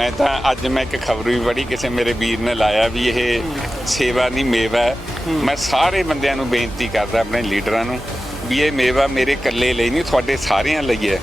ਮੈਂ ਤਾਂ ਅੱਜ ਮੈਂ ਇੱਕ ਖਬਰ ਵੀ ਪੜ੍ਹੀ ਕਿਸੇ ਮੇਰੇ ਵੀਰ ਨੇ ਲਾਇਆ ਵੀ ਇਹ ਸੇਵਾ ਨਹੀਂ ਮੇਵਾ ਮੈਂ ਸਾਰੇ ਬੰਦਿਆਂ ਨੂੰ ਬੇਨਤੀ ਕਰਦਾ ਆਪਣੇ ਲੀਡਰਾਂ ਨੂੰ ਵੀ ਇਹ ਮੇਵਾ ਮੇਰੇ ਇਕੱਲੇ ਲਈ ਨਹੀਂ ਤੁਹਾਡੇ ਸਾਰਿਆਂ ਲਈ ਹੈ।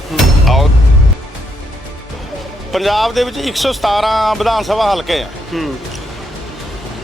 ਆਓ। ਪੰਜਾਬ ਦੇ ਵਿੱਚ 117 ਵਿਧਾਨ ਸਭਾ ਹਲਕੇ ਆ।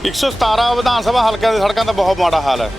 117 ਵਿਧਾਨ ਸਭਾ ਹਲਕਿਆਂ ਦੇ ਸੜਕਾਂ ਦਾ ਬਹੁਤ ਮਾੜਾ ਹਾਲ ਹੈ।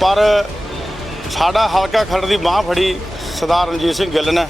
ਪਰ ਸਾਡਾ ਹਲਕਾ ਖੜ ਦੀ ਬਾਹ ਫੜੀ ਸਰਦਾਰ ਰਣਜੀਤ ਸਿੰਘ ਗਿੱਲ ਨੇ।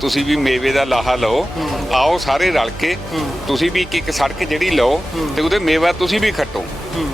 ਤੁਸੀਂ ਵੀ ਮੇਵੇ ਦਾ ਲਾਹਾ ਲਓ। ਆਓ ਸਾਰੇ ਰਲ ਕੇ ਤੁਸੀਂ ਵੀ ਇੱਕ ਇੱਕ ਸੜਕ ਜਿਹੜੀ ਲਓ ਤੇ ਉਹਦੇ ਮੇਵਾ ਤੁਸੀਂ ਵੀ ਖੱਟੋ।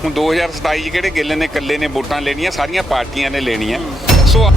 ਹੁਣ 2027 'ਚ ਕਿਹੜੇ ਗਿੱਲ ਨੇ ਇਕੱਲੇ ਨੇ ਵੋਟਾਂ ਲੈਣੀਆਂ ਸਾਰੀਆਂ ਪਾਰਟੀਆਂ ਨੇ ਲੈਣੀਆਂ। ਸੋ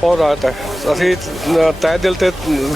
ਬਹੁਤ ਰਾਹਤ ਹੈ। ਅਸੀਂ ਤਹਿ ਦਿਲ ਤੇ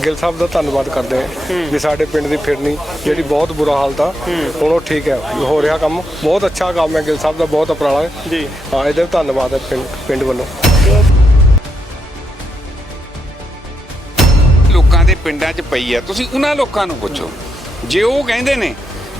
ਗਿੱਲ ਸਾਹਿਬ ਦਾ ਧੰਨਵਾਦ ਕਰਦੇ ਹਾਂ ਵੀ ਸਾਡੇ ਪਿੰਡ ਦੀ ਫਿਰਨੀ ਜਿਹੜੀ ਬਹੁਤ ਬੁਰਾ ਹਾਲਤ ਆ ਹੁਣ ਉਹ ਠੀਕ ਹੈ। ਹੋ ਰਿਹਾ ਕੰਮ। ਬਹੁਤ ਅੱਛਾ ਕੰਮ ਹੈ ਗਿੱਲ ਸਾਹਿਬ ਦਾ ਬਹੁਤ ਉਪਰਾਲਾ ਹੈ। ਜੀ। ਹਾਂ ਇਹਦਾ ਧੰਨਵਾਦ ਹੈ ਪਿੰਡ ਵੱਲੋਂ। ਲੋਕਾਂ ਦੇ ਪਿੰਡਾਂ 'ਚ ਪਈ ਆ। ਤੁਸੀਂ ਉਹਨਾਂ ਲੋਕਾਂ ਨੂੰ ਪੁੱਛੋ। ਜੇ ਉਹ ਕਹਿੰਦੇ ਨੇ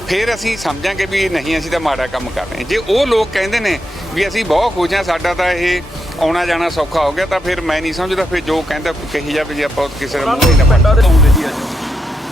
ਫਿਰ ਅਸੀਂ ਸਮਝਾਂਗੇ ਵੀ ਨਹੀਂ ਅਸੀਂ ਤਾਂ ਮਾੜਾ ਕੰਮ ਕਰ ਰਹੇ। ਜੇ ਉਹ ਲੋਕ ਕਹਿੰਦੇ ਨੇ ਵੀ ਅਸੀਂ ਬਹੁਤ ਖੁਸ਼ ਹਾਂ ਸਾਡਾ ਤਾਂ ਇਹ ਆਉਣਾ ਜਾਣਾ ਸੌਖਾ ਹੋ ਗਿਆ ਤਾਂ ਫਿਰ ਮੈਂ ਨਹੀਂ ਸਮਝਦਾ। ਫਿਰ ਜੋ ਕਹਿੰਦਾ ਕਹੀ ਜਾਵੇ ਜੇ ਆਪਾਂ ਕਿਸੇ ਦਾ ਮੂੰਹ ਹੀ ਨਾ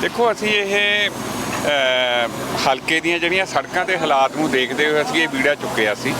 ਦੇਖੋ ਅਸੀਂ ਇਹ ਹਲਕੇ ਦੀਆਂ ਜਿਹੜੀਆਂ ਸੜਕਾਂ ਦੇ ਹਾਲਾਤ ਨੂੰ ਦੇਖਦੇ ਹੋਏ ਅਸੀਂ ਇਹ ਵੀੜਾ ਚੁੱਕਿਆ ਸੀ।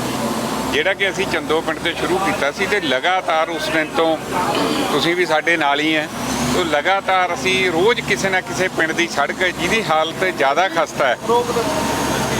ਜਿਹੜਾ ਕਿ ਅਸੀਂ ਚੰਦੋ ਪਿੰਡ ਤੇ ਸ਼ੁਰੂ ਕੀਤਾ ਸੀ ਤੇ ਲਗਾਤਾਰ ਉਸ ਦਿਨ ਤੋਂ ਤੁਸੀਂ ਵੀ ਸਾਡੇ ਨਾਲ ਹੀ ਹੈ। ਤੋਂ ਲਗਾਤਾਰ ਅਸੀਂ ਰੋਜ਼ ਕਿਸੇ ਨਾ ਕਿਸੇ ਪਿੰਡ ਦੀ ਸੜਕ ਜਿਹਦੀ ਹਾਲਤ ਜ਼ਿਆਦਾ ਖਸਤਾ ਹੈ।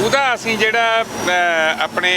ਉਹਦਾ ਅਸੀਂ ਜਿਹੜਾ ਆਪਣੇ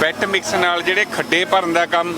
ਵੈਟ ਮਿਕਸ ਨਾਲ ਜਿਹੜੇ ਖੱਡੇ ਭਰਨ ਦਾ ਕੰਮ,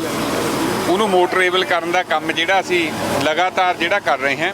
ਉਹਨੂੰ ਮੋਟਰੇਬਲ ਕਰਨ ਦਾ ਕੰਮ ਜਿਹੜਾ ਅਸੀਂ ਲਗਾਤਾਰ ਜਿਹੜਾ ਕਰ ਰਹੇ ਹਾਂ,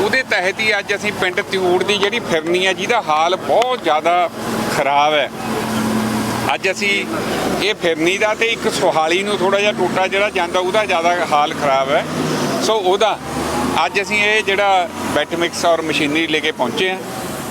ਉਹਦੇ ਤਹਿਤ ਹੀ ਅੱਜ ਅਸੀਂ ਪਿੰਡ ਤਿਊੜ ਦੀ ਜਿਹੜੀ ਫਿਰਨੀ ਹੈ, ਜਿਹਦਾ ਹਾਲ ਬਹੁਤ ਜ਼ਿਆਦਾ ਖਰਾਬ ਹੈ। ਅੱਜ ਅਸੀਂ ਇਹ ਫਿਰਨੀ ਦਾ ਤੇ ਇੱਕ ਸੁਹਾਲੀ ਨੂੰ ਥੋੜਾ ਜਿਹਾ ਟੋਟਾ ਜਿਹੜਾ ਜਾਂਦਾ, ਉਹਦਾ ਜ਼ਿਆਦਾ ਹਾਲ ਖਰਾਬ ਹੈ। ਸੋ ਉਹਦਾ ਅੱਜ ਅਸੀਂ ਇਹ ਜਿਹੜਾ ਬੈਟ ਮਿਕਸ ਔਰ ਮਸ਼ੀਨਰੀ ਲੈ ਕੇ ਪਹੁੰਚੇ ਹਾਂ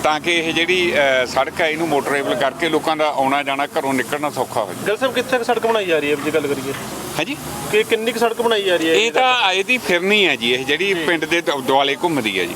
ਤਾਂ ਕਿ ਇਹ ਜਿਹੜੀ ਸੜਕ ਹੈ ਇਹਨੂੰ ਮੋਟਰੇਬਲ ਕਰਕੇ ਲੋਕਾਂ ਦਾ ਆਉਣਾ ਜਾਣਾ ਘਰੋਂ ਨਿਕਲਣਾ ਸੌਖਾ ਹੋ ਜਾਵੇ ਗਿੱਲ ਸਾਹਿਬ ਕਿੱਥੇ ਸੜਕ ਬਣਾਈ ਜਾ ਰਹੀ ਹੈ ਜੇ ਗੱਲ ਕਰੀਏ? ਹਾਂਜੀ? ਕਿ ਕਿੰਨੀ ਕੁ ਸੜਕ ਬਣਾਈ ਜਾ ਰਹੀ ਹੈ ਇਹ ਤਾਂ ਇਹਦੀ ਫਿਰਨੀ ਹੈ ਜੀ ਇਹ ਜਿਹੜੀ ਪਿੰਡ ਦੇ ਦੁਆਲੇ ਘੁੰਮਦੀ ਹੈ ਜੀ।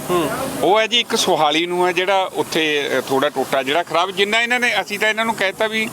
ਉਹ ਹੈ ਜੀ ਇੱਕ ਸੁਹਾਲੀ ਨੂੰ ਹੈ ਜਿਹੜਾ ਉੱਥੇ ਥੋੜਾ ਟੋਟਾ ਜਿਹੜਾ ਖਰਾਬ ਜਿੰਨਾ ਇਹਨਾਂ ਨੇ ਅਸੀਂ ਤਾਂ ਇਹਨਾਂ ਨੂੰ ਕਹਿਤਾ ਵੀ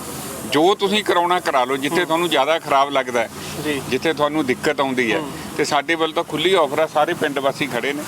ਜੋ ਤੁਸੀਂ ਕਰਾਉਣਾ ਕਰਾ ਲਓ ਜਿੱਥੇ ਤੁਹਾਨੂੰ ਜ਼ਿਆਦਾ ਖਰਾਬ ਲੱਗਦਾ ਹੈ। ਜਿੱਥੇ ਤੁਹਾਨੂੰ ਦਿੱਕਤ ਆਉਂਦੀ ਹੈ। ਤੇ ਸਾਡੇ ਵੱਲ ਤਾਂ ਖੁੱਲੀ ਆਫਰ ਹੈ ਸਾਰੇ ਪਿੰਡ ਵਾਸੀ ਖੜੇ ਨੇ।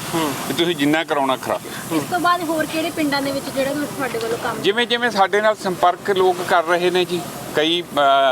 ਕਿ ਤੁਸੀਂ ਜਿੰਨਾ ਕਰਾਉਣਾ ਕਰਾ ਲਓ ਇਸ ਤੋਂ ਬਾਅਦ ਹੋਰ ਕਿਹੜੇ ਪਿੰਡਾਂ ਦੇ ਵਿੱਚ ਜਿਹੜਾ ਤੁਹਾਡੇ ਵੱਲੋਂ ਕੰਮ ਜਿਵੇਂ ਜਿਵੇਂ ਸਾਡੇ ਨਾਲ ਸੰਪਰਕ ਲੋਕ ਕਰ ਰਹੇ ਨੇ ਜੀ ਕਈ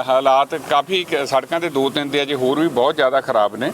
ਹਾਲਾਤ ਕਾਫੀ ਸੜਕਾਂ ਦੇ ਦੋ ਤਿੰਨ ਦੇ ਅਜੇ ਹੋਰ ਵੀ ਬਹੁਤ ਜ਼ਿਆਦਾ ਖਰਾਬ ਨੇ।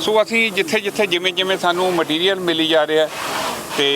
ਸੋ ਅਸੀਂ ਜਿੱਥੇ ਜਿੱਥੇ ਜਿਵੇਂ ਜਿਵੇਂ ਸਾਨੂੰ ਮਟੀਰੀਅਲ ਮਿਲੀ ਜਾ ਰਿਹਾ ਤੇ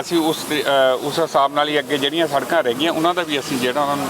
ਅਸੀਂ ਉਸ ਤੇ, ਉਸ ਹਿਸਾਬ ਨਾਲ ਹੀ ਅੱਗੇ ਜਿਹੜੀਆਂ ਸੜਕਾਂ ਰਹਿ ਗਈਆਂ ਉਹਨਾਂ ਦਾ ਵੀ ਅਸੀਂ ਜਿਹੜਾ ਉਹਨਾਂ ਨੂੰ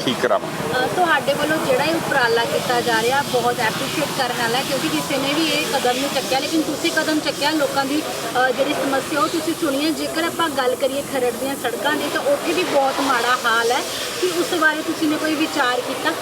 ਠੀਕ ਕਰਾਵਾਂਗੇ ਤੁਹਾਡੇ ਵੱਲੋਂ ਜਿਹੜਾ ਇਹ ਉਪਰਾਲਾ ਕੀਤਾ ਜਾ ਰਿਹਾ ਬਹੁਤ ਐਪਰੀਸ਼ੀਏਟ ਕਰਨ ਵਾਲਾ ਹੈ ਕਿਉਂਕਿ ਕਿਸੇ ਨੇ ਵੀ ਇਹ ਕਦਮ ਨਹੀਂ ਚੱਕਿਆ ਲੇਕਿਨ ਤੁਸੀਂ ਕਦਮ ਚੱਕਿਆ ਲੋਕਾਂ ਦੀ ਅ, ਜਿਹੜੀ ਸਮੱਸਿਆ ਉਹ ਤੁਸੀਂ ਸੁਣੀ ਹੈ। ਜੇਕਰ ਆਪਾਂ ਗੱਲ ਕਰੀਏ ਖਰੜ ਦੀਆਂ ਸੜਕਾਂ ਦੀ ਤਾਂ ਉੱਥੇ ਵੀ ਬਹੁਤ ਮਾੜਾ ਹਾਲ ਹੈ। ਕਿ ਉਸ ਬਾਰੇ ਤੁਸੀਂ ਨੇ ਕੋਈ ਵਿਚਾਰ ਕੀਤਾ?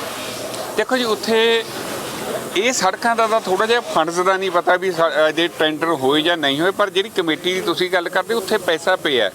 ਦੇਖੋ ਜੀ ਉੱਥੇ ਇਹ ਸੜਕਾਂ ਦਾ ਤਾਂ ਥੋੜਾ ਜਿਹਾ ਫੰਡਸ ਦਾ ਨਹੀਂ ਪਤਾ ਵੀ ਸਾ- ਜੇ ਟੈਂਡਰ ਹੋਏ ਜਾਂ ਨਹੀਂ ਹੋਏ ਪਰ ਜਿਹੜੀ ਕਮੇਟੀ ਦੀ ਤੁਸੀਂ ਗੱਲ ਕਰਦੇ ਉੱਥੇ ਪੈਸਾ ਪਿਆ ਹੈ।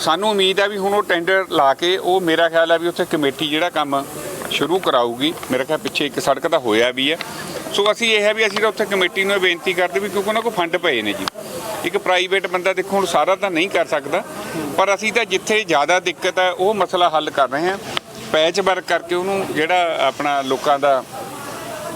ਸਾਨੂੰ ਉਮੀਦ ਹੈ ਵੀ ਹੁਣ ਉਹ ਟੈਂਡਰ ਲਾ ਕੇ ਉਹ ਮੇਰਾ ਖਿਆਲ ਹੈ ਵੀ ਉੱਥੇ ਕਮੇਟੀ ਜਿਹੜਾ ਕੰਮ ਸ਼ੁਰੂ ਕਰਾਊਗੀ, ਮੇਰਾ ਖਿਆਲ ਪਿੱਛੇ ਇੱਕ ਸੜਕ ਦਾ ਹੋਇਆ ਵੀ ਹੈ। ਸੋ ਅਸੀਂ ਇਹ ਹੈ ਵੀ ਅਸੀਂ ਤਾਂ ਉੱਥੇ ਕਮੇਟੀ ਨੂੰ ਇਹ ਬੇਨਤੀ ਕਰਦੇ ਵੀ ਕਿਉਂਕਿ ਉਹਨਾਂ ਕੋਲ ਫੰਡ ਪਏ ਨੇ ਜੀ। ਇੱਕ ਪ੍ਰਾਈਵੇਟ ਬੰਦਾ ਦੇਖੋ ਹੁਣ ਸਾਰਾ ਤਾਂ ਨਹੀਂ ਕਰ ਸਕਦਾ, ਪਰ ਅਸੀਂ ਤਾਂ ਜਿੱਥੇ ਜ਼ਿਆਦਾ ਦਿੱਕਤ ਹੈ ਉਹ ਮਸਲਾ ਹੱਲ ਕਰ ਰਹੇ ਹਾਂ। ਪੈਚ ਵਰਕ ਕਰਕੇ ਉਹਨੂੰ ਜਿਹੜਾ ਆਪਣਾ ਲੋਕਾਂ ਦਾ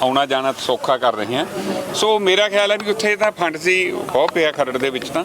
ਆਉਣਾ ਜਾਣਾ ਸੌਖਾ ਕਰ ਰਹੇ ਹਾਂ। ਸੋ ਮੇਰਾ ਖਿਆਲ ਹੈ ਵੀ ਉੱਥੇ ਤਾਂ ਫੰਡ ਸੀ, ਬਹੁਤ ਪਿਆ ਖਰੜ ਦੇ ਵਿੱਚ ਤਾਂ।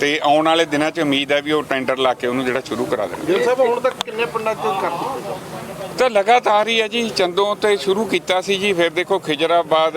ਤੇ ਆਉਣ ਵਾਲੇ ਦਿਨਾਂ 'ਚ ਉਮੀਦ ਹੈ ਵੀ ਉਹ ਟੈਂਡਰ ਲਾ ਕੇ ਉਹਨੂੰ ਜਿਹੜਾ ਸ਼ੁਰੂ ਕਰਾ ਦੇਣਗੇ। ਗਿੱਲ ਸਾਹਿਬ ਹੁਣ ਤੱਕ ਕਿੰਨੇ ਪਿੰਡਾਂ 'ਚ ਕਰ ਦਿੱਤੇ ਤਾਂ ਲਗਾਤਾਰ ਹੀ ਹੈ ਜੀ ਚੰਦੋਂ ਤੇ ਸ਼ੁਰੂ ਕੀਤਾ ਸੀ ਜੀ ਫਿਰ ਦੇਖੋ ਖਿਜਰਾਬਾਦ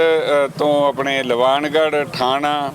ਤੋਂ ਆਪਣੇ ਲਵਾਨਗੜ੍ਹ ਠਾਣਾ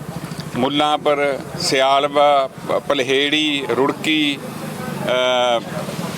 ਮੁੱਲਾਂਪੁਰ ਸਿਆਲਵਾ ਪਲਹੇੜੀ ਰੁੜਕੀ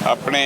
ਆਪਣੇ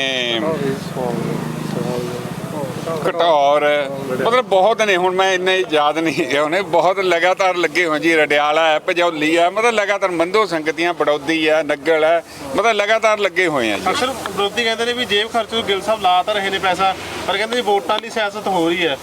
ਘਟੌਰ ਮਤਲਬ ਬਹੁਤ ਨੇ ਹੁਣ ਮੈਂ ਇੰਨੇ ਯਾਦ ਨਹੀਂ ਉਹਨੇ। ਬਹੁਤ ਲਗਾਤਾਰ ਲੱਗੇ ਹੋਏ ਜੀ ਰਡਿਆਲਾ ਹੈ ਭਜੌਲੀ ਆ ਮਤਲਬ ਲਗਾਤਾਰ ਮੰਦੋ ਸੰਗਤੀਆਂ ਬੜੌਦੀ ਆ ਨੱਗਲ ਹੈ ਮਤਲਬ ਲਗਾਤਾਰ ਲੱਗੇ ਹੋਏ ਆ ਜੀ। ਅਕਸਰ ਵਿਰੋਧੀ ਕਹਿੰਦੇ ਨੇ ਵੀ ਜੇਬ ਖਰਚ ਗਿੱਲ ਸਾਹਿਬ ਲਾ ਤਾਂ ਰਹੇ ਨੇ ਪੈਸਾ ਪਰ ਕਹਿੰਦੇ ਜੀ ਵੋਟਾਂ ਦੀ ਸਿਆਸਤ ਹੋ ਰਹੀ ਹੈ।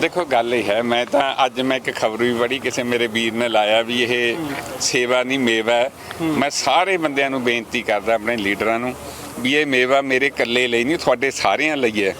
ਦੇਖੋ ਗੱਲ ਇਹ ਹੈ ਮੈਂ ਤਾਂ ਅੱਜ ਮੈਂ ਇੱਕ ਖਬਰ ਵੀ ਪੜ੍ਹੀ ਕਿਸੇ ਮੇਰੇ ਵੀਰ ਨੇ ਲਾਇਆ ਵੀ ਇਹ ਸੇਵਾ ਨਹੀਂ ਮੇਵਾ ਹੈ। ਮੈਂ ਸਾਰੇ ਬੰਦਿਆਂ ਨੂੰ ਬੇਨਤੀ ਕਰਦਾ ਆਪਣੇ ਲੀਡਰਾਂ ਨੂੰ ਵੀ ਇਹ ਮੇਵਾ ਮੇਰੇ ਇਕੱਲੇ ਲਈ ਨਹੀਂ ਤੁਹਾਡੇ ਸਾਰਿਆਂ ਲਈ ਹੈ।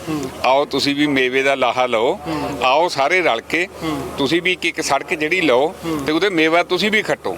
ਆਓ ਤੁਸੀਂ ਵੀ ਮੇਵੇ ਦਾ ਲਾਹਾ ਲਓ। ਆਓ ਸਾਰੇ ਰਲ ਕੇ ਤੁਸੀਂ ਵੀ ਇੱਕ ਇੱਕ ਸੜਕ ਜਿਹੜੀ ਲਓ ਤੇ ਉਹਦੇ ਮੇਵਾ ਤੁਸੀਂ ਵੀ ਖੱਟੋ।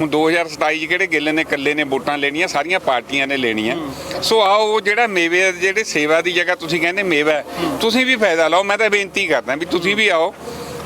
ਹੁਣ 2027 'ਚ ਕਿਹੜੇ ਗਿੱਲ ਨੇ ਇਕੱਲੇ ਨੇ ਵੋਟਾਂ ਲੈਣੀਆਂ ਸਾਰੀਆਂ ਪਾਰਟੀਆਂ ਨੇ ਲੈਣੀਆਂ। ਸੋ ਆਓ ਉਹ ਜਿਹੜਾ ਮੇਵੇ ਜਿਹੜੇ ਸੇਵਾ ਦੀ ਜਗ੍ਹਾ ਤੁਸੀਂ ਕਹਿੰਦੇ ਮੇਵਾ ਤੁਸੀਂ ਵੀ ਫਾਇਦਾ ਲਓ। ਮੈਂ ਤਾਂ ਬੇਨਤੀ ਕਰਦਾ ਵੀ ਤੁਸੀਂ ਵੀ ਆਓ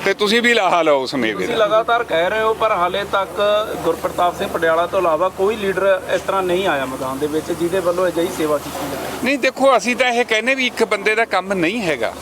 ਤੇ ਤੁਸੀਂ ਵੀ ਲਾਹਾ ਲਓ ਉਸ ਮੇਵੇ ਤੁਸੀਂ ਦਾ ਲਗਾਤਾਰ ਕਹਿ ਰਹੇ ਹੋ ਪਰ ਹਾਲੇ ਤੱਕ ਗੁਰਪ੍ਰਤਾਪ ਸਿੰਘ ਪਟਿਆਲਾ ਤੋਂ ਇਲਾਵਾ ਕੋਈ ਲੀਡਰ ਇਸ ਤਰ੍ਹਾਂ ਨਹੀਂ ਆਇਆ ਮੈਦਾਨ ਦੇ ਵਿੱਚ ਜਿਹਦੇ ਵੱਲੋਂ ਅਜਿਹੀ ਸੇਵਾ ਕੀਤੀ ਜਾਵੇ ਨਹੀਂ ਦੇਖੋ ਅਸੀਂ ਤਾਂ ਇਹ ਕਹਿੰਦੇ ਵੀ ਇੱਕ ਬੰਦੇ ਦਾ ਕੰਮ ਨਹੀਂ ਹੈਗਾ।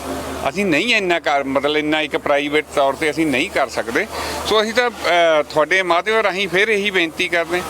ਅਸੀਂ ਨਹੀਂ ਇੰਨਾ ਕਰ ਮਤਲਬ ਇੰਨਾ ਇੱਕ ਪ੍ਰਾਈਵੇਟ ਤੌਰ ਤੇ ਅਸੀਂ ਨਹੀਂ ਕਰ ਸਕਦੇ। ਸੋ ਅਸੀਂ ਤਾਂ ਅਹ, ਤੁਹਾਡੇ ਮਾਧਿਅਮ ਰਾਹੀਂ ਫਿਰ ਇਹੀ ਬੇਨਤੀ ਕਰਦੇ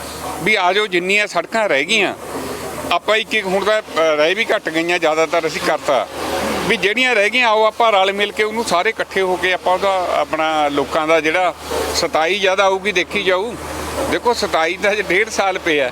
ਵੀ ਆ ਜਾਓ ਜਿੰਨੀਆਂ ਸੜਕਾਂ ਰਹਿ ਗਈਆਂ ਆਪਾਂ ਇੱਕ ਇੱਕ ਹੁਣ ਤਾਂ ਅਹ, ਰਹਿ ਵੀ ਘਟ ਗਈਆਂ ਜ਼ਿਆਦਾਤਰ ਅਸੀਂ ਕਰਤਾ। ਵੀ ਜਿਹੜੀਆਂ ਰਹਿ ਗਈਆਂ ਆਓ ਆਪਾਂ ਰਲ ਮਿਲ ਕੇ ਉਹਨੂੰ ਸਾਰੇ ਇਕੱਠੇ ਹੋ ਕੇ ਆਪਾਂ ਉਹਦਾ ਆਪਣਾ ਲੋਕਾਂ ਦਾ ਜਿਹੜਾ 27 ਜ਼ਿਆਦਾ ਆਊਗੀ, ਦੇਖੀ ਜਾਊ। ਦੇਖੋ 27 ਦਾ ਜੇ ਡੇਢ ਸਾਲ ਪਿਆ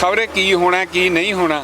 ਖਬਰੇ ਕੀ ਹੋਣਾ, ਕੀ ਨਹੀਂ ਹੋਣਾ।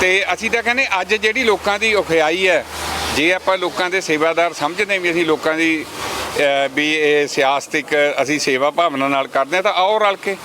ਤੇ ਅਸੀਂ ਤਾਂ ਕਹਿੰਦੇ ਅੱਜ ਜਿਹੜੀ ਲੋਕਾਂ ਦੀ ਔਖਿਆਈ ਹੈ, ਜੇ ਆਪਾਂ ਲੋਕਾਂ ਦੇ ਸੇਵਾਦਾਰ ਸਮਝਦੇ ਵੀ ਅਸੀਂ ਲੋਕਾਂ ਦੀ ਵੀ ਇਹ ਸਿਆਸਤਿਕ ਅਸੀਂ ਸੇਵਾ ਭਾਵਨਾ ਨਾਲ ਕਰਦੇ ਹਾਂ, ਤਾਂ ਆਓ ਰਲ ਕੇ।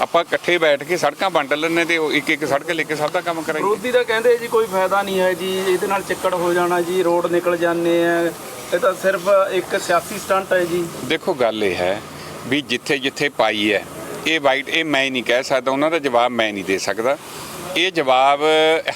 ਆਪਾਂ ਇਕੱਠੇ ਬੈਠ ਕੇ ਸੜਕਾਂ ਵੰਡ ਲੈਣੇ ਤੇ ਉਹ ਇੱਕ ਇੱਕ ਸੜਕ ਲੈ ਕੇ ਸਭ ਦਾ ਕੰਮ ਕਰਾਂਗੇ ਵਿਰੋਧੀ ਤਾਂ ਕਹਿੰਦੇ ਜੀ ਕੋਈ ਫਾਇਦਾ ਨਹੀਂ ਹੈ ਜੀ ਇਹਦੇ ਨਾਲ ਚਿੱਕੜ ਹੋ ਜਾਣਾ ਜੀ ਰੋਡ ਨਿਕਲ ਜਾਂਦੇ ਆ। ਇਹ ਤਾਂ ਸਿਰਫ ਇੱਕ ਸਿਆਸੀ ਸਟੰਟ ਹੈ ਜੀ। ਦੇਖੋ ਗੱਲ ਇਹ ਹੈ ਵੀ ਜਿੱਥੇ ਜਿੱਥੇ ਪਾਈ ਹੈ ਇਹ ਵਾਈਟ ਇਹ ਮੈਂ ਨਹੀਂ ਕਹਿ ਸਕਦਾ ਉਹਨਾਂ ਦਾ ਜਵਾਬ ਮੈਂ ਨਹੀਂ ਦੇ ਸਕਦਾ। ਇਹ ਜਵਾਬ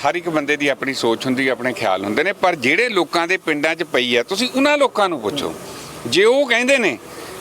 ਹਰ ਇੱਕ ਬੰਦੇ ਦੀ ਆਪਣੀ ਸੋਚ ਹੁੰਦੀ ਹੈ ਆਪਣੇ ਖਿਆਲ ਹੁੰਦੇ ਨੇ ਪਰ ਜਿਹੜੇ ਲੋਕਾਂ ਦੇ ਪਿੰਡਾਂ 'ਚ ਪਈ ਹੈ ਤੁਸੀਂ ਉਹਨਾਂ ਲੋਕਾਂ ਨੂੰ ਪੁੱਛੋ। ਜੇ ਉਹ ਕਹਿੰਦੇ ਨੇ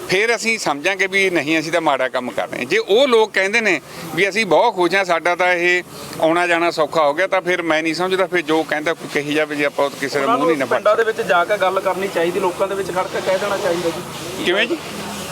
ਫਿਰ ਅਸੀਂ ਸਮਝਾਂਗੇ ਵੀ ਨਹੀਂ ਅਸੀਂ ਤਾਂ ਮਾੜਾ ਕੰਮ ਕਰ ਰਹੇ ਜੇ ਉਹ ਲੋਕ ਕਹਿੰਦੇ ਨੇ ਵੀ ਅਸੀਂ ਬਹੁਤ ਖੁਸ਼ ਹਾਂ ਸਾਡਾ ਤਾਂ ਇਹ ਆਉਣਾ ਜਾਣਾ ਸੌਖਾ ਹੋ ਗਿਆ ਤਾਂ ਫਿਰ ਮੈਂ ਨਹੀਂ ਸਮਝਦਾ। ਫਿਰ ਜੋ ਕਹਿੰਦਾ ਕੋਈ ਕਹੀ ਜਾਵੇ ਜੇ ਆਪਾਂ ਕਿਸੇ ਦਾ ਮੂੰਹ ਨਹੀਂ ਨਾ ਪਿੰਡਾਂ ਦੇ ਵਿੱਚ ਜਾ ਕੇ ਗੱਲ ਕਰਨੀ ਚਾਹੀਦੀ ਲੋਕਾਂ ਦੇ ਵਿੱਚ ਖੜ ਕੇ ਕਹਿ ਦੇਣਾ ਚਾਹੀਦਾ ਜੀ। ਕਿਵੇਂ ਜੀ?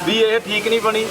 ਵੀ ਇਹ ਠੀਕ ਨਹੀਂ ਬਣੀ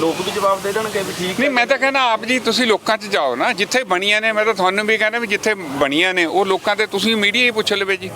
ਲੋਕ ਵੀ ਜਵਾਬ ਦੇ ਦੇਣਗੇ ਵੀ ਠੀਕ ਨਹੀਂ। ਮੈਂ ਤਾਂ ਕਹਿੰਦਾ ਆਪ ਜੀ ਤੁਸੀਂ ਲੋਕਾਂ 'ਚ ਜਾਓ ਨਾ ਜਿੱਥੇ ਬਣੀਆਂ ਨੇ ਮੈਂ ਤਾਂ ਤੁਹਾਨੂੰ ਵੀ ਕਹਿੰਦਾ ਵੀ ਜਿੱਥੇ ਬਣੀਆਂ ਨੇ ਉਹ ਲੋਕਾਂ ਤੇ ਤੁਸੀਂ ਮੀਡੀਆ ਹੀ ਪੁੱਛ ਲਵੇ ਜੀ।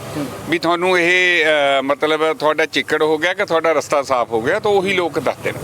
ਵੀ ਤੁਹਾਨੂੰ ਇਹ ਮਤਲਬ ਤੁਹਾਡਾ ਚਿੱਕੜ ਹੋ ਗਿਆ ਕਿ ਤੁਹਾਡਾ ਰਸਤਾ ਸਾਫ਼ ਹੋ ਗਿਆ ਤਾਂ ਉਹੀ ਲੋਕ ਦੱਸਦੇ ਨੇ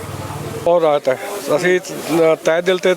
ਔਰ ਰਾਤ ਹੈ। ਅਸੀਂ ਤਹਿ ਦਿਲ ਤੇ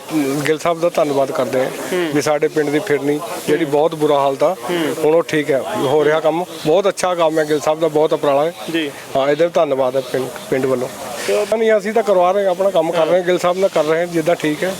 ਗਿੱਲ ਸਾਹਿਬ ਦਾ ਧੰਨਵਾਦ ਕਰਦੇ ਹਾਂ ਵੀ ਸਾਡੇ ਪਿੰਡ ਦੀ ਫਿਰਨੀ ਜਿਹੜੀ ਬਹੁਤ ਬੁਰਾ ਹਾਲਤ ਆ ਹੁਣ ਉਹ ਠੀਕ ਹੈ। ਹੋ ਰਿਹਾ ਕੰਮ ਬਹੁਤ ਅੱਛਾ ਕੰਮ ਹੈ ਗਿੱਲ ਸਾਹਿਬ ਦਾ ਬਹੁਤ ਉਪਰਾਲਾ ਹੈ। ਜੀ। ਹਾਂ ਇਹਦਾ ਵੀ ਧੰਨਵਾਦ ਹੈ ਪਿੰਡ ਪਿੰਡ ਵੱਲੋਂ। ਨਹੀਂ ਅਸੀਂ ਤਾਂ ਕਰਵਾ ਰਹੇ ਹਾਂ ਆਪਣਾ ਕੰਮ ਕਰ ਰਹੇ ਹਾਂ ਗਿੱਲ ਸਾਹਿਬ ਨਾਲ ਕਰ ਰਹੇ ਹਾਂ ਜਿੱਦਾਂ ਠੀਕ ਹੈ।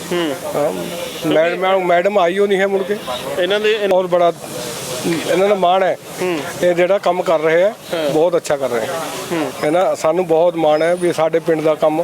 ਹਾਂ। ਮੈਡਮ ਮੈਡਮ ਆਈ ਹੋ ਨਹੀਂ ਹੈ ਮੁੜ ਕੇ। ਇਹਨਾਂ ਦੇ ਬਹੁਤ ਬੜਾ ਇਹਨਾਂ ਦਾ ਮਾਣ ਹੈ ਇਹ ਜਿਹੜਾ ਕੰਮ ਕਰ ਰਹੇ ਆ ਬਹੁਤ ਅੱਛਾ ਕਰ ਰਹੇ ਹੈ। ਹੈ। ਨਾ ਸਾਨੂੰ ਬਹੁਤ ਮਾਣ ਹੈ ਵੀ ਸਾਡੇ ਪਿੰਡ ਦਾ ਕੰਮ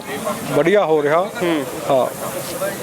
ਵਧੀਆ ਹੋ ਰਿਹਾ। ਹਾਂ।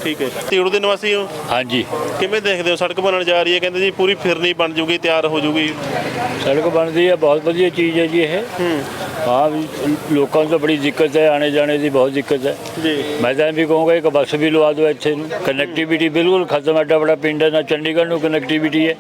ਠੀਕ ਹੈ। ਤਿਉੜ ਦੇ ਨਿਵਾਸੀ ਹੋ? ਹਾਂਜੀ। ਕਿਵੇਂ ਦੇਖਦੇ ਹੋ? ਸੜਕ ਬਣਨ ਜਾ ਰਹੀ ਹੈ ਕਹਿੰਦੇ ਜੀ ਪੂਰੀ ਫਿਰਨੀ ਬਣ ਜੂਗੀ ਤਿਆਰ ਹੋ ਜੂਗੀ। ਸੜਕ ਬਣਦੀ ਹੈ ਬਹੁਤ ਵਧੀਆ ਚੀਜ਼ ਹੈ ਜੀ ਇਹ। ਹਾਂ ਵੀ ਲੋਕਾਂ ਨੂੰ ਤਾਂ ਬੜੀ ਦਿੱਕਤ ਹੈ ਆਣੇ ਜਾਣੇ ਦੀ ਬਹੁਤ ਦਿੱਕਤ ਹੈ। ਜੀ। ਮੈਂ ਤਾਂ ਇਹ ਵੀ ਕਹੂੰਗਾ ਇੱਕ ਬੱਸ ਵੀ ਲਵਾ ਦਿਓ ਇੱਥੇ ਨੂੰ। ਕਨੈਕਟੀਵਿਟੀ ਬਿਲਕੁਲ ਖਤਮ ਐਡਾ ਬੜਾ ਪਿੰਡ ਹੈ ਨਾ ਚੰਡੀਗੜ੍ਹ ਨੂੰ ਕਨੈਕਟੀਵਿਟੀ ਹੈ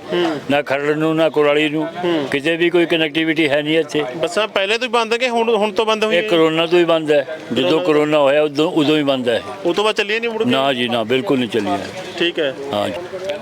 ਨਾ ਖਰੜ ਨੂੰ ਨਾ ਕੁਰਾਲੀ ਨੂੰ। ਕਿਤੇ ਵੀ ਕੋਈ ਕਨੈਕਟੀਵਿਟੀ ਹੈ ਨਹੀਂ ਇੱਥੇ। ਬੱਸਾਂ ਪਹਿਲੇ ਤੋਂ ਹੀ ਬੰਦ ਹੈ ਕਿ ਹੁਣ ਹੁਣ ਤੋਂ ਬੰਦ ਹੋਈ ਇਹ ਕਰੋਨਾ ਤੋਂ ਹੀ ਬੰਦ ਹੈ। ਜਦੋਂ ਕਰੋਨਾ ਹੋਇਆ ਉਦੋਂ ਉਦੋਂ ਹੀ ਬੰਦ ਹੈ। ਉਹ ਤੋਂ ਬਾਅਦ ਚੱਲੀਏ ਨਹੀਂ ਮੁੜ ਕੇ? ਨਾ ਜੀ ਨਾ ਬਿਲਕੁਲ ਨਹੀਂ ਚੱਲੀ ਹੈ ਠੀਕ ਹੈ। ਹਾਂ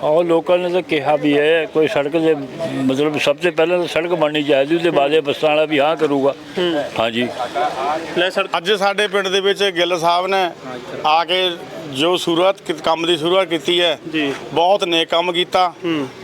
ਔਰ ਲੋਕਾਂ ਨੇ ਤਾਂ ਕਿਹਾ ਵੀ ਹੈ ਕੋਈ ਸੜਕ ਦੇ ਮਤਲਬ ਸਭ ਤੋਂ ਪਹਿਲਾਂ ਤਾਂ ਸੜਕ ਬਣਨੀ ਚਾਹੀਦੀ ਉਹਦੇ ਬਾਅਦ ਇਹ ਬੱਸਾਂ ਵਾਲਾ ਵੀ ਹਾਂ ਕਰੂਗਾ। ਹਾਂਜੀ। ਲੈ ਸੜਕ ਅੱਜ ਸਾਡੇ ਪਿੰਡ ਦੇ ਵਿੱਚ ਗਿੱਲ ਸਾਹਿਬ ਨੇ ਆ ਕੇ ਜੋ ਸ਼ੁਰੂਆਤ ਕੀ- ਕੰਮ ਦੀ ਸ਼ੁਰੂਆਤ ਕੀਤੀ ਹੈ ਜੀ। ਬਹੁਤ ਨੇਕ ਕੰਮ ਕੀਤਾ।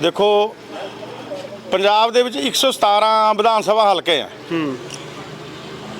ਦੇਖੋ ਪੰਜਾਬ ਦੇ ਵਿੱਚ 117 ਵਿਧਾਨ ਸਭਾ ਹਲਕੇ ਆ।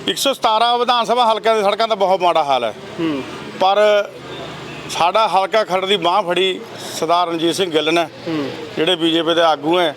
117 ਵਿਧਾਨ ਸਭਾ ਹਲਕਿਆਂ ਦੀ ਸੜਕਾਂ ਦਾ ਬਹੁਤ ਮਾੜਾ ਹਾਲ ਹੈ। ਪਰ ਸਾਡਾ ਹਲਕਾ ਖੜ ਦੀ ਬਾਹ ਫੜੀ ਸਰਦਾਰ ਰਣਜੀਤ ਸਿੰਘ ਗਿੱਲ ਨੇ ਜਿਹੜੇ ਬੀਜੇਪੀ ਦੇ ਆਗੂ ਹੈ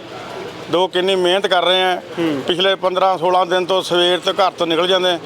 ਦੋ ਕਿੰਨੀ ਮਿਹਨਤ ਕਰ ਰਹੇ ਆ ਪਿਛਲੇ 15 16 ਦਿਨ ਤੋਂ ਸਵੇਰ ਤੋਂ ਘਰ ਤੋਂ ਨਿਕਲ ਜਾਂਦੇ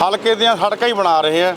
ਹਲਕੇ ਦੀਆਂ ਸੜਕਾਂ ਹੀ ਬਣਾ ਰਹੇ ਆ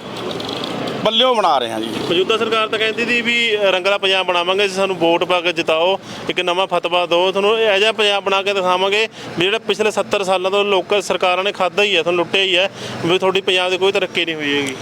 ਬੱਲਿਓ ਬਣਾ ਰਹੇ ਆ ਜੀ। ਮੌਜੂਦਾ ਸਰਕਾਰ ਤਾਂ ਕਹਿੰਦੀ ਸੀ ਵੀ ਰੰਗਲਾ ਪੰਜਾਬ ਬਣਾਵਾਂਗੇ ਸਾਨੂੰ ਵੋਟ ਪਾ ਕੇ ਜਿਤਾਓ ਇੱਕ ਨਵਾਂ ਫਤਵਾ ਦਿਓ ਤੁਹਾਨੂੰ ਇਹੋ ਜਿਹਾ ਪੰਜਾਬ ਬਣਾ ਕੇ ਦਿਖਾਵਾਂਗੇ ਵੀ ਜਿਹੜਾ ਪਿਛਲੇ 70 ਸਾਲਾਂ ਤੋਂ ਲੋਕਾਂ ਸਰਕਾਰਾਂ ਨੇ ਖਾਦਾ ਹੀ ਹੈ ਤੁਹਾਨੂੰ ਲੁੱਟਿਆ ਹੀ ਹੈ ਵੀ ਤੁਹਾਡੀ ਪੰਜਾਬ ਦੀ ਕੋਈ ਤਰੱਕੀ ਨਹੀਂ ਹੋਈ ਹੈਗੀ।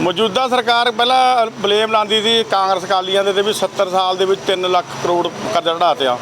ਮੌਜੂਦਾ ਸਰਕਾਰ ਪਹਿਲਾਂ ਬਲੇਮ ਲਾਉਂਦੀ ਸੀ ਕਾਂਗਰਸ ਅਕਾਲੀਆਂ ਦੇ ਤੇ ਵੀ 70 ਸਾਲ ਦੇ ਵਿੱਚ 3 ਲੱਖ ਕਰੋੜ ਕਰਜ਼ਾ ਚੜਾਤਿਆ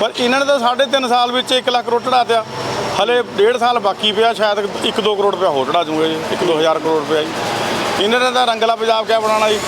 ਪਰ ਇਹਨਾਂ ਨੇ ਤਾਂ ਸਾਢੇ ਤਿੰਨ ਸਾਲ ਵਿੱਚ 1 ਲੱਖ ਕਰੋੜ ਚੜਾਤਿਆ ਹਲੇ ਡੇਢ ਸਾਲ ਬਾਕੀ ਪਿਆ ਸ਼ਾਇਦ 1-2 ਕਰੋੜ ਰੁਪਇਆ ਹੋਰ ਚੜਾ ਜੂਗੇ ਜੀ 1-2000 ਕਰੋੜ ਰੁਪਇਆ ਜੀ। ਇਹਨਾਂ ਨੇ ਤਾਂ ਰੰਗਲਾ ਪੰਜਾਬ ਕਿਆ ਬਣਾਉਣਾ ਜੀ?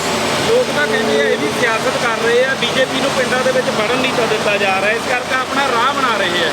ਲੋਕ ਤਾਂ ਕਹਿੰਦੇ ਆ ਇਹ ਵੀ ਸਿਆਸਤ ਕਰ ਰਹੇ ਆ ਬੀਜੇਪੀ ਨੂੰ ਪਿੰਡਾਂ ਦੇ ਵਿੱਚ ਵੜਨ ਨਹੀਂ ਦਿੱਤਾ ਜਾ ਰਿਹਾ ਇਸ ਕਰਕੇ ਆਪਣਾ ਰਾਹ ਬਣਾ ਰਹੇ ਆ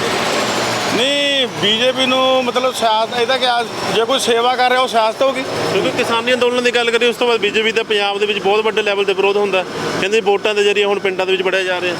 ਨਹੀਂ ਬੀਜੇਪੀ ਨੂੰ ਮਤਲਬ ਸਿਆਸਤ ਇਹਦਾ ਕਿਆ, ਜੇ ਕੋਈ ਸੇਵਾ ਕਰ ਰਿਹਾ, ਉਹ ਸਿਆਸਤ ਹੋਗੀ ਕਿਉਂਕਿ ਕਿਸਾਨੀ ਅੰਦੋਲਨ ਦੀ ਗੱਲ ਕਰੀਏ, ਉਸ ਤੋਂ ਬਾਅਦ ਬੀਜੇਪੀ ਦਾ ਪੰਜਾਬ ਦੇ ਵਿੱਚ ਬਹੁਤ ਵੱਡੇ ਲੈਵਲ ਤੇ ਵਿਰੋਧ ਹੁੰਦਾ ਕਹਿੰਦੇ ਵੋਟਾਂ ਦੇ ਜ਼ਰੀਏ ਹੁਣ ਪਿੰਡਾਂ ਦੇ ਵਿੱਚ ਵੜਿਆ ਜਾ ਰਿਹਾ।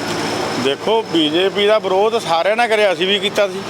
ਦੇਖੋ ਬੀਜੇਪੀ ਦਾ ਵਿਰੋਧ ਸਾਰਿਆਂ ਨੇ ਕਰਿਆ ਅਸੀਂ ਵੀ ਕੀਤਾ ਸੀ।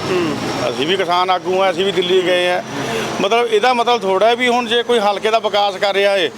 ਅਸੀਂ ਵੀ ਕਿਸਾਨ ਆਗੂ ਆ ਅਸੀਂ ਵੀ ਦਿੱਲੀ ਗਏ ਆ ਮਤਲਬ ਇਹਦਾ ਮਤਲਬ ਥੋੜਾ ਹੈ ਵੀ ਹੁਣ ਜੇ ਕੋਈ ਹਲਕੇ ਦਾ ਵਿਕਾਸ ਕਰ ਰਿਹਾ ਏ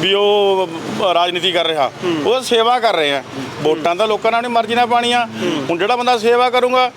ਵੀ ਉਹ ਰਾਜਨੀਤੀ ਕਰ ਰਿਹਾ ਉਹ ਸੇਵਾ ਕਰ ਰਹੇ ਆ। ਵੋਟਾਂ ਤਾਂ ਲੋਕਾਂ ਨੇ ਆਪਣੀ ਮਰਜ਼ੀ ਨਾਲ ਪਾਣੀਆਂ ਹੁਣ ਜਿਹੜਾ ਬੰਦਾ ਸੇਵਾ ਕਰੂਗਾ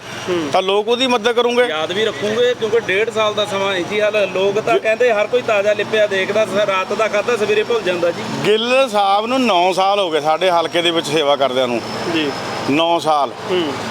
ਤਾਂ ਲੋਕ ਉਹਦੀ ਮਦਦ ਕਰੂਗੇ। ਯਾਦ ਵੀ ਰੱਖੂਗੇ ਕਿਉਂਕਿ ਡੇਢ ਸਾਲ ਦਾ ਸਮਾਂ ਹੈ ਜੀ ਹਾਲ ਲੋਕ ਤਾਂ ਕਹਿੰਦੇ ਹਰ ਕੋਈ ਤਾਜ਼ਾ ਲਿਪਿਆ ਦੇਖਦਾ ਰਾਤ ਦਾ ਖਾਦਾ ਸਵੇਰੇ ਭੁੱਲ ਜਾਂਦਾ ਜੀ। ਗਿੱਲ ਸਾਹਿਬ ਨੂੰ 9 ਸਾਲ ਹੋ ਗਏ ਸਾਡੇ ਹਲਕੇ ਦੇ ਵਿੱਚ ਸੇਵਾ ਕਰਦਿਆਂ ਨੂੰ। ਜੀ। 9 ਸਾਲ।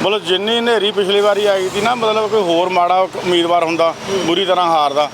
ਮਤਲਬ ਜਿੰਨੀ ਹਨੇਰੀ ਪਿਛਲੀ ਵਾਰੀ ਆਈ ਸੀ ਨਾ ਮਤਲਬ ਕੋਈ ਹੋਰ ਮਾੜਾ ਉਮੀਦਵਾਰ ਹੁੰਦਾ ਬੁਰੀ ਤਰ੍ਹਾਂ ਹਾਰਦਾ।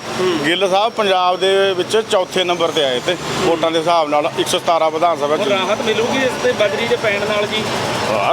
ਗਿੱਲ ਸਾਹਿਬ ਪੰਜਾਬ ਦੇ ਵਿੱਚ ਚੌਥੇ ਨੰਬਰ ਤੇ ਆਏ ਤੇ ਵੋਟਾਂ ਦੇ ਹਿਸਾਬ ਨਾਲ 117 ਵਿਧਾਨ ਸਭਾ ਚ। ਰਾਹਤ ਮਿਲੂਗੀ ਇਸ ਤੇ ਬਜਰੀ ਦੇ ਪੈਣ ਨਾਲ ਜੀ?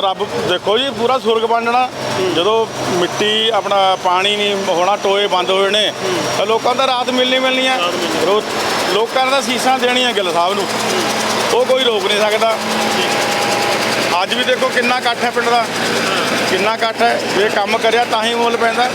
ਰੱਬ ਦੇਖੋ ਜੀ ਪੂਰਾ ਸੁਰਗ ਬਣ ਜਾਣਾ ਜਦੋਂ ਮਿੱਟੀ ਆਪਣਾ ਪਾਣੀ ਨਹੀਂ ਹੋਣਾ ਟੋਏ ਬੰਦ ਹੋਏ ਨੇ ਤਾਂ ਲੋਕਾਂ ਦਾ ਰਾਤ ਮਿਲਣੀ ਮਿਲਣੀ ਆ। ਰੋ- ਲੋਕਾਂ ਤਾਂ ਸੀਸਾਂ ਦੇਣੀਆਂ ਗਿੱਲ ਸਾਹਿਬ ਨੂੰ। ਉਹ ਕੋਈ ਰੋਕ ਨਹੀਂ ਸਕਦਾ। ਅੱਜ ਵੀ ਦੇਖੋ ਕਿੰਨਾ ਇਕੱਠ ਹੈ ਪਿੰਡ ਦਾ। ਕਿੰਨਾ ਇਕੱਠ ਹੈ। ਜੇ ਕੰਮ ਕਰਿਆ ਤਾਂ ਹੀ ਮੁੱਲ ਪੈਂਦਾ।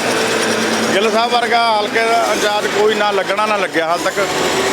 ਗਿੱਲ ਸਾਹਿਬ ਵਰਗਾ ਹਲਕੇ ਦਾ ਇੰਚਾਰਜ ਕੋਈ ਨਾ ਲੱਗਣਾ, ਨਾ ਲੱਗਿਆ ਹਾਲ ਤੱਕ।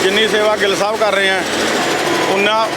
ਜਿੰਨੀ ਸੇਵਾ ਗਿੱਲ ਸਾਹਿਬ ਕਰ ਰਹੇ ਆ ਉਹਨਾਂ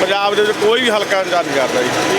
ਪੰਜਾਬ ਦੇ ਵਿੱਚ ਕੋਈ ਵੀ ਹਲਕਾ ਇੰਚਾਰਜ ਨਹੀਂ ਕਰਦਾ ਜੀ।